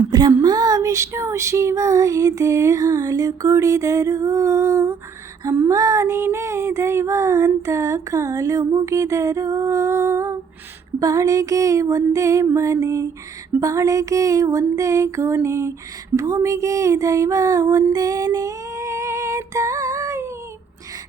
ಬ್ರಹ್ಮ, ವಿಷ್ಣು, ಶಿವ, ಎದೆ, ಹಾಲು ಕುಡಿದರು. ಅಮ್ಮ, ನೀನೇ ದೈವ ಅಂತ ಕಾಲು ಮುಗಿದರು. ಬಾಳೆಗೆ ಒಂದೇ ಮನೆ, ಬಾಳೆಗೆ ಒಂದೇ ಕೊನೆ ಭೂಮಿಗೆ ದೈವ ಒಂದೇನೆ ತಾಯಿ.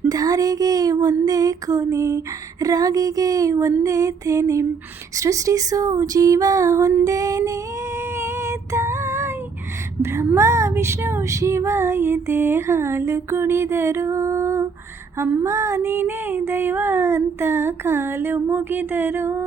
ಧಾರೆಗೆ ಒಂದೇ ಕೊನೆ ರಾಗಿಗೆ ಒಂದೇ ತೆನೆ, ಸೃಷ್ಟಿಸೋ ಜೀವ ಒಂದೇನೇ ಬ್ರಹ್ಮ, ವಿಷ್ಣು, ಶಿವ ಎದೆ ಹಾಲು ಕುಡಿದರು. ಅಮ್ಮ, ನೀನೇ ದೈವ ಅಂತ ಕಾಲು ಮುಗಿದರು.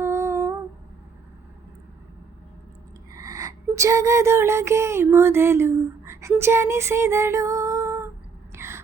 ಜಗದೊಳಗೆ ಮೊದಲು ಜನಿಸಿದಳು.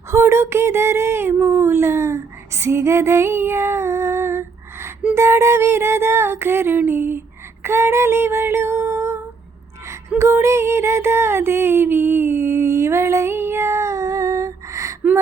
ಹುಡುಕಿದರೆ ಮೂಲ ಸಿಗದಯ್ಯ. ದಡವಿರದ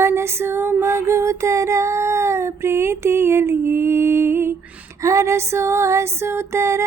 ಮನಸ್ಸು ಮಗುತರ ಪ್ರೀತಿಯಲ್ಲಿ, ಹರಸೋ ಹಸುತರ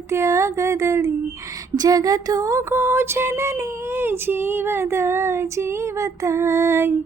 ತ್ಯಾಗದಲ್ಲಿ ಜಗತ್ತೋಗೋ ಗೋಚನಲಿ ಜೀವದ ಜೀವ ತಾಯಿ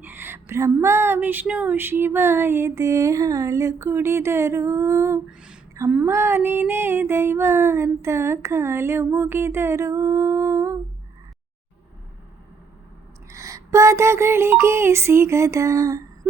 ಬ್ರಹ್ಮ, ವಿಷ್ಣು, ಶಿವಾಯ ದೇಹಾಲು ಕುಡಿದರು. ಅಮ್ಮ, ನೀನೇ ದೈವ ಅಂತ ಕಾಲು ಮುಗಿದರು. ಪದಗಳಿಗೆ ಸಿಗದ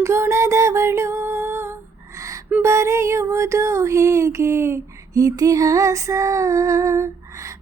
ಗುಣದವಳು. ಬರೆಯುವುದು ಹೇಗೆ? ಇತಿಹಾಸ.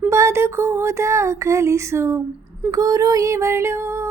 ಬದುಕುವುದ ಕಲಿಸು ಗುರು ಇವಳು.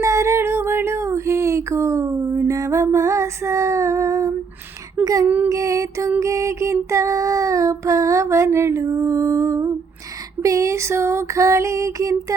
ನರಳುವಳು ಹೇಗೋ ನವಮಾಸ. ಗಂಗೆ ತುಂಗೆಗಿಂತ ಪಾವನಳು. ಬೇಸೋ ಗಾಳಿಗಿಂತ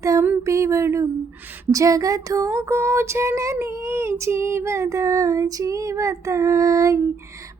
ತಂಪಿವಳು. ಜಗತ್ತೋಗೋ ಜನನಿ ಜೀವದ ಜೀವ ತಾಯಿ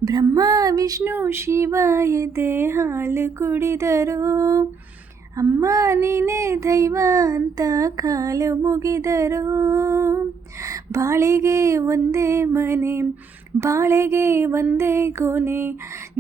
ಬ್ರಹ್ಮ, ವಿಷ್ಣು, ಶಿವ, ಎದೆ, ಹಾಲು ಕುಡಿದರು. ಅಮ್ಮ, ನೀನೇ ದೈವ ಅಂತ ಕಾಲು ಮುಗಿದರು. ಬಾಳಿಗೆ ಒಂದೇ ಮನೆ, ಬಾಳೆಗೆ ಒಂದೇ ಕೊನೆ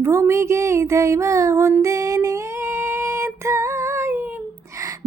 ಭೂಮಿಗೆ ದೈವ ಒಂದೇನೇ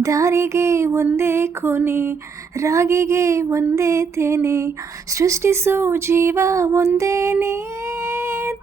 ದಾರಿಗೆ ಒಂದೇ ಕೊನೆ ರಾಗಿಗೆ ಒಂದೇ ತೆನೆ, ಸೃಷ್ಟಿಸೋ ಜೀವ ಒಂದೇನೇ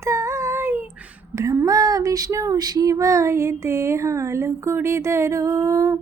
ತಾಯಿ. ಬ್ರಹ್ಮ, ವಿಷ್ಣು, ಶಿವ, ಎದೆ, ಹಾಲು ಕುಡಿದರು.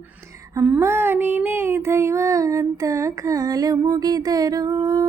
ಅಮ್ಮ, ನೀನೇ ದೈವ ಅಂತ ಕಾಲು ಮುಗಿದರು.